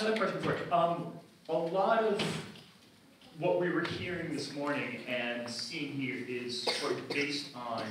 another question for you. Um, a lot of what we were hearing this morning and seeing here is sort of based on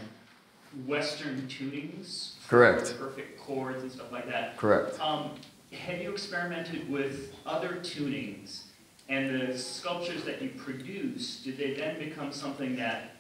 Western tunings. Correct. Perfect chords and stuff like that. Correct. Um, have you experimented with other tunings and the sculptures that you produce, did they then become something that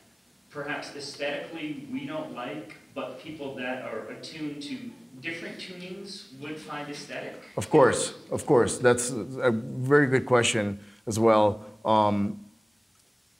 perhaps aesthetically we don't like, but people that are attuned to different tunings would find aesthetic? Of course, of course. That's a very good question as well. Um,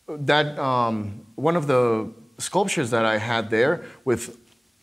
that um, one of the sculptures that I had there with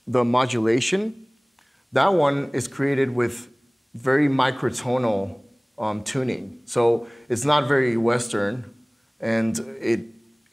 the modulation, that one is created with very microtonal um, tuning. So it's not very Western, and it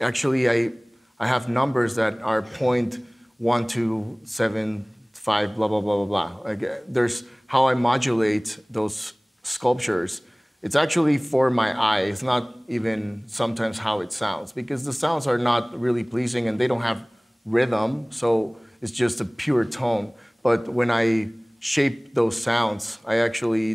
actually I I have numbers that are point one two seven five blah blah blah blah blah. Like, uh, there's how I modulate those sculptures. It's actually for my eye. It's not even sometimes how it sounds because the sounds are not really pleasing and they don't have rhythm. So it's just a pure tone. But when I shape those sounds, I actually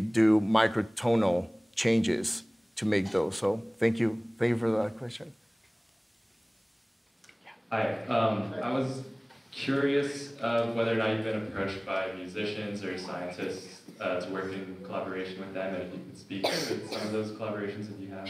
do microtonal changes to make those. So thank you. Thank you for that question. Hi, um, I was curious of whether or not you've been approached by musicians or scientists uh, to work in collaboration with them, and if you could speak to some of those collaborations that you have.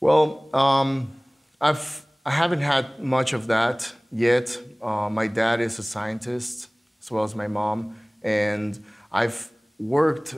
Well, um, I've I haven't had much of that yet. Uh, my dad is a scientist, as well as my mom, and I've worked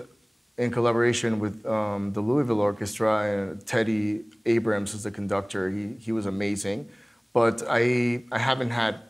in collaboration with um, the Louisville Orchestra and Teddy Abrams as the conductor. He, he was amazing, but I, I haven't had,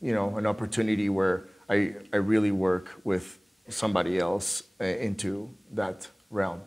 you know, an opportunity where I, I really work with somebody else uh, into that realm.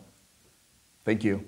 Thank you.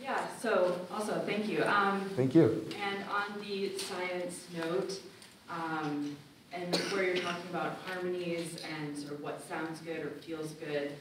Yeah, so also, thank you. Um, Thank you. and on the science note, um, and where you're talking about harmonies and sort of what sounds good or feels good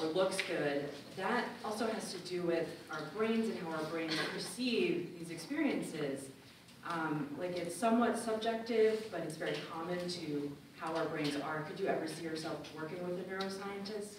or looks good, that also has to do with our brains and how our brains perceive these experiences. Um, like it's somewhat subjective, but it's very common to how our brains are. Could you ever see yourself working with a neuroscientist?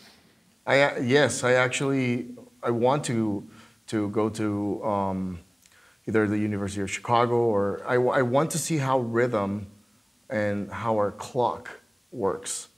I, yes, I actually I want to to go to um, either the University of Chicago or I, I want to see how rhythm and how our clock works.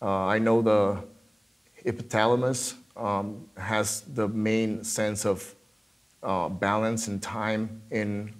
Uh, I know the hypothalamus um, has the main sense of uh, balance and time in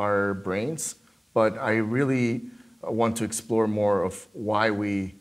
our brains, but I really want to explore more of why we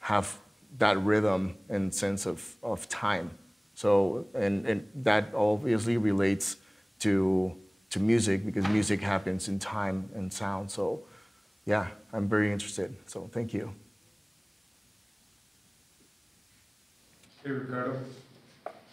have that rhythm and sense of, of time. So, and, and that obviously relates to, to music because music happens in time and sound. So, yeah, I'm very interested. So, thank you. Hey Ricardo,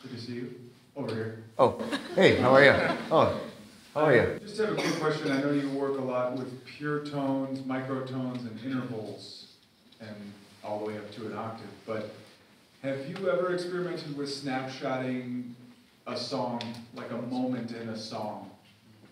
good to see you. Over here. Oh, hey, how are you? Oh, Oh, are you? Just have a quick question. I know you work a lot with pure tones, microtones, and intervals, and all the way up to an octave. But have you ever experimented with snapshotting a song, like a moment in a song,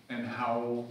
and how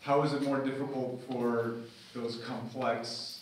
how is it more difficult for those complex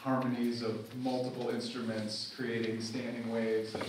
harmonies of multiple instruments creating standing waves and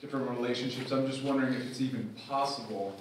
different relationships? I'm just wondering if it's even possible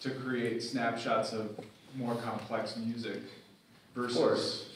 to create snapshots of more complex music versus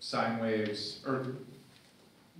sine waves, or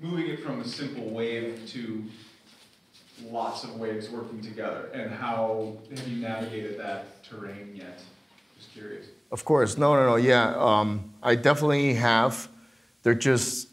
moving it from a simple wave to lots of waves working together, and how have you navigated that terrain yet? Just curious. Of course. No, no, no. Yeah, um, I definitely have. They're just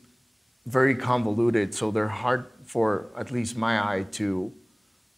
very convoluted, so they're hard for at least my eye to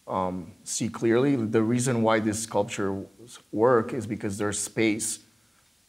um, see clearly. The reason why these sculptures work is because there's space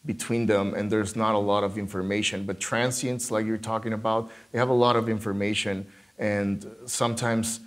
between them and there's not a lot of information. But transients, like you're talking about, they have a lot of information, and sometimes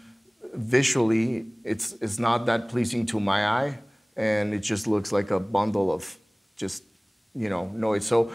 visually it's, it's not that pleasing to my eye, and it just looks like a bundle of just you know noise. So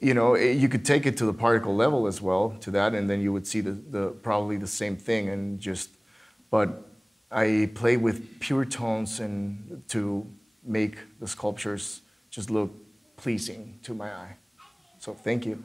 you know you could take it to the particle level as well to that, and then you would see the, the probably the same thing, and just but I play with pure tones and to make the sculptures just look pleasing to my eye. So thank you.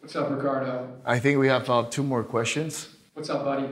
What's up, Ricardo? I think we have uh, two more questions. What's up, buddy?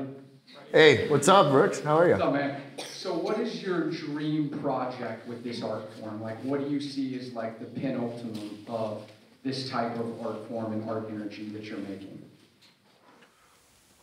Hey, what's up, Brooks? How are you? What's up, man? So what is your dream project with this art form? Like, what do you see as like the penultimate of this type of art form and art energy that you're making?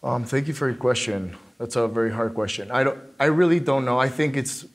Um, thank you for your question. That's a very hard question. I don't. I really don't know. I think it's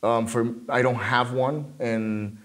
um, for. I don't have one, and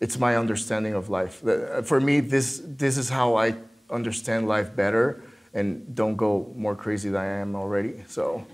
it's my understanding of life. For me, this this is how I understand life better, and don't go more crazy than I am already. So,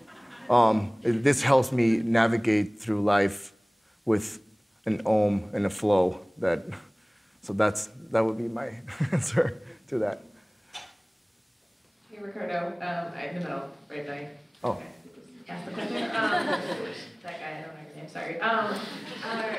um, this helps me navigate through life with an om and a flow. That. So that's that would be my answer to that. Hey Ricardo, um, I'm in the middle, right now. Oh. Okay. Ask the question. Um, that guy, I don't know your name, sorry. Um, uh,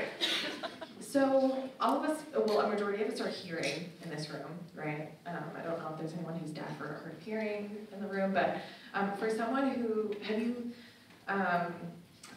so all of us, well, a majority of us are hearing in this room, right? Um, I don't know if there's anyone who's deaf or hard of hearing in the room, but, um, for someone who, have you, um,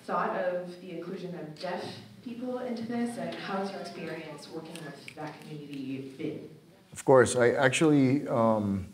thought of the inclusion of deaf people into this? And how's your experience working with that community been? Of course, I actually um,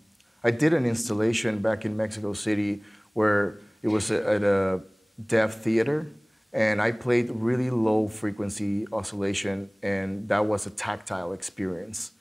I did an installation back in Mexico City where it was at a deaf theater, and I played really low frequency oscillation, and that was a tactile experience.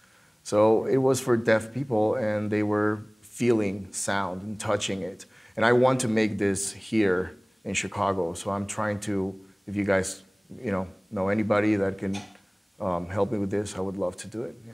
So it was for deaf people, and they were feeling sound and touching it. And I want to make this here in Chicago, so I'm trying to. If you guys, you know, know anybody that can um, help me with this, I would love to do it. Yeah.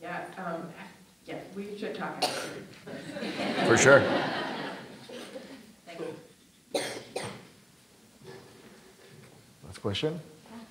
Yeah, um, yeah, we should talk after. For sure. Thank you. Last question?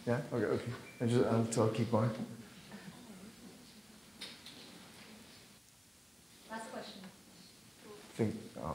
Yeah? Okay, okay. I just, I'll, I'll keep going. Last question. think, uh,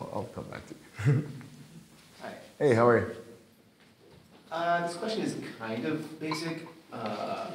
I'll, I'll come back to you. Hi. Hey, how are you? Uh, this question is kind of basic, uh,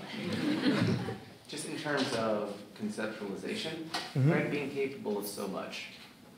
just in terms of conceptualization, Mhm. right? Being capable of so much,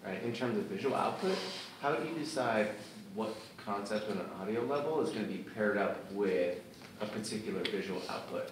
right? In terms of visual output, how do you decide what concept on an audio level is going to be paired up with a particular visual output,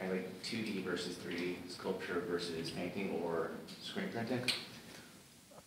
right? Like 2D versus 3D, sculpture versus painting or screen printing?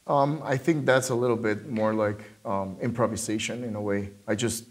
Um, I think that's a little bit more like um, improvisation in a way. I just,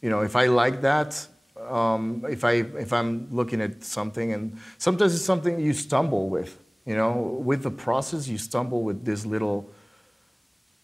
you know, if I like that, um, if I if I'm looking at something, and sometimes it's something you stumble with. You know, with the process, you stumble with this little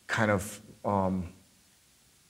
kind of um,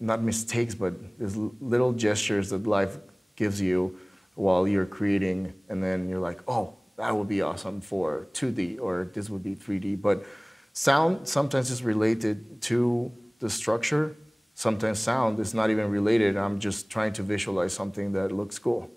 not mistakes, but these little gestures that life gives you while you're creating, and then you're like, oh, that would be awesome for 2D, or this would be 3D. But sound sometimes is related to the structure. Sometimes sound is not even related. I'm just trying to visualize something that looks cool.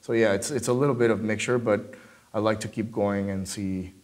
So yeah, it's it's a little bit of mixture, but I like to keep going and see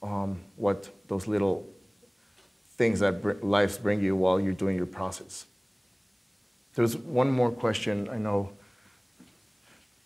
um, what those little things that br- lives bring you while you're doing your process. There's one more question. I know.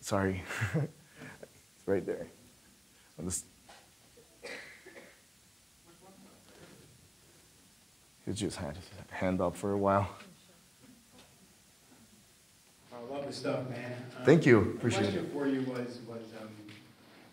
Sorry, it's right there. I'll just- He just had his hand up for a while. I love the stuff, man. Um, Thank you. Appreciate The question for you was, was um,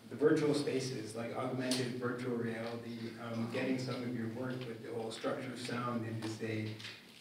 the virtual spaces, like augmented virtual reality, um, getting some of your work with the whole structure of sound into, say,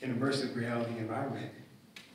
an immersive reality environment.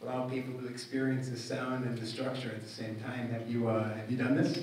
Allow people to experience the sound and the structure at the same time. Have you, uh, have you done this?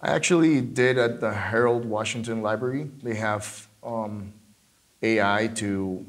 I actually did at the Harold Washington Library. They have um, AI to,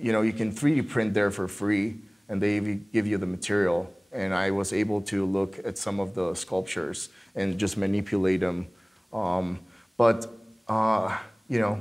you know, you can 3D print there for free, and they give you the material. And I was able to look at some of the sculptures and just manipulate them. Um, but, uh, you know,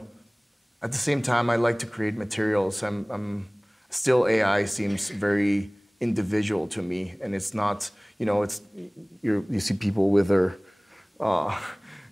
at the same time, I like to create materials. I'm, I'm still AI seems very individual to me, and it's not, you know, it's you you see people with their uh,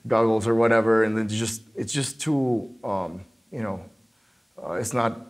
goggles or whatever, and then just it's just too, um, you know, uh, it's not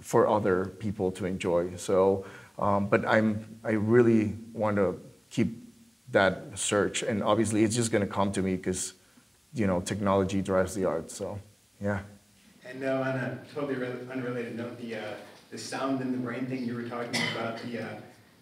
for other people to enjoy. So, um, but I'm I really want to keep that search, and obviously it's just going to come to me because, you know, technology drives the art. So, yeah. And uh, on a totally re- unrelated note, the, uh, the sound in the brain thing you were talking about, the, uh,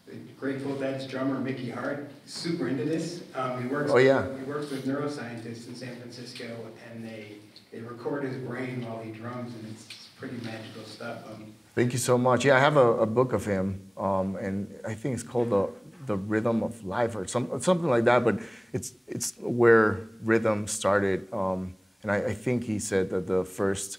the Grateful Dead's drummer Mickey Hart, super into this. Um, he works. Oh, yeah. He works with neuroscientists in San Francisco, and they they record his brain while he drums, and it's pretty magical stuff. Um, Thank you so much. Yeah, I have a, a book of him, um, and I think it's called the the Rhythm of Life or some, something like that. But it's it's where rhythm started, um, and I, I think he said that the first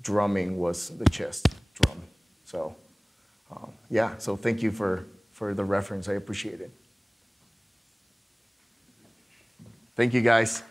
drumming was the chest drum. So, um, yeah. So thank you for for the reference. I appreciate it. Thank you, guys.